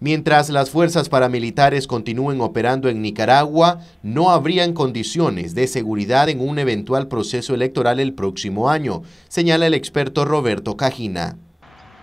Mientras las fuerzas paramilitares continúen operando en Nicaragua, no habrían condiciones de seguridad en un eventual proceso electoral el próximo año, señala el experto Roberto Cajina.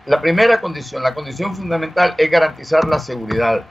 La primera condición, la condición fundamental es garantizar la seguridad,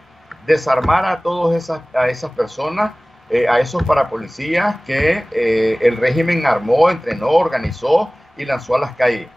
desarmar a todas esas, a esas personas, eh, a esos parapolicías que eh, el régimen armó, entrenó, organizó y lanzó a las calles.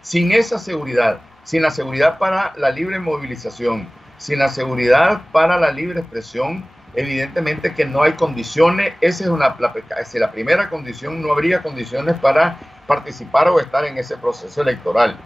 Sin esa seguridad, sin la seguridad para la libre movilización, sin la seguridad para la libre expresión, evidentemente que no hay condiciones, esa es una, la, la primera condición, no habría condiciones para participar o estar en ese proceso electoral.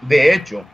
De hecho,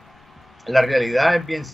la realidad es bien,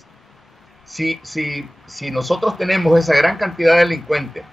si, si, si nosotros tenemos esa gran cantidad de delincuentes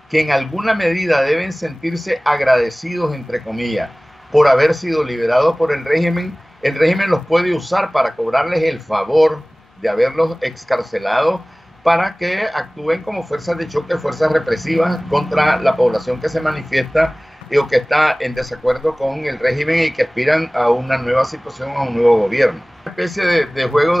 que en alguna medida deben sentirse agradecidos, entre comillas, por haber sido liberados por el régimen, el régimen los puede usar para cobrarles el favor de haberlos excarcelado para que actúen como fuerzas de choque, fuerzas represivas contra la población que se manifiesta y o que está en desacuerdo con el régimen y que aspiran a una nueva situación, a un nuevo gobierno. Una especie de, juego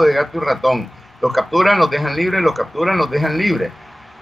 de gato y ratón. Los capturan, los dejan libres, los capturan, los dejan libres.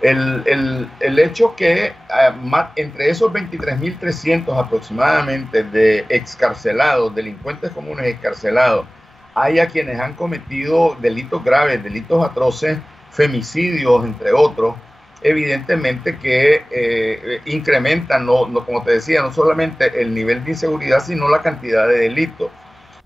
El, hecho que ah, entre esos 23.300 aproximadamente de excarcelados, delincuentes comunes excarcelados, hay a quienes han cometido delitos graves, delitos atroces, femicidios, entre otros, evidentemente que eh, incrementan, no, como te decía, no solamente el nivel de inseguridad, sino la cantidad de delitos.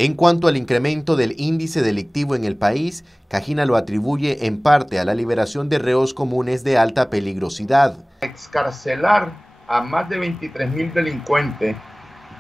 En cuanto al incremento del índice delictivo en el país, Cajina lo atribuye en parte a la liberación de reos comunes de alta peligrosidad. Excarcelar a más de 23 mil delincuentes,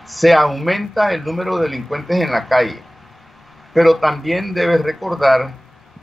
se aumenta el número de delincuentes en la calle. Pero también debes recordar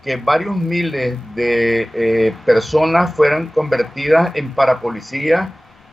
que varios miles de eh, personas fueran convertidas en parapolicías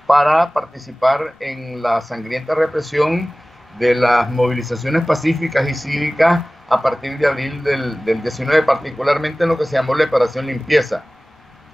para participar en la sangrienta represión de las movilizaciones pacíficas y cívicas a partir de abril del, del 19, particularmente en lo que se llamó la operación limpieza,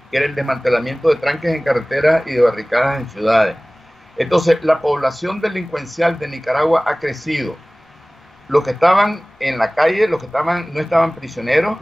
que era el desmantelamiento de tranques en carreteras y de barricadas en ciudades. Entonces, la población delincuencial de Nicaragua ha crecido los que estaban en la calle, los que estaban, no estaban prisioneros,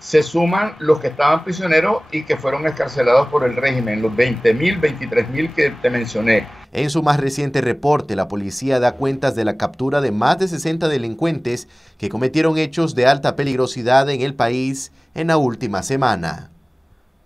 se suman los que estaban prisioneros y que fueron escarcelados por el régimen, los 20.000, 23.000 que te mencioné. En su más reciente reporte, la policía da cuentas de la captura de más de 60 delincuentes que cometieron hechos de alta peligrosidad en el país en la última semana.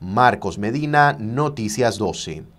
Marcos Medina, Noticias 12.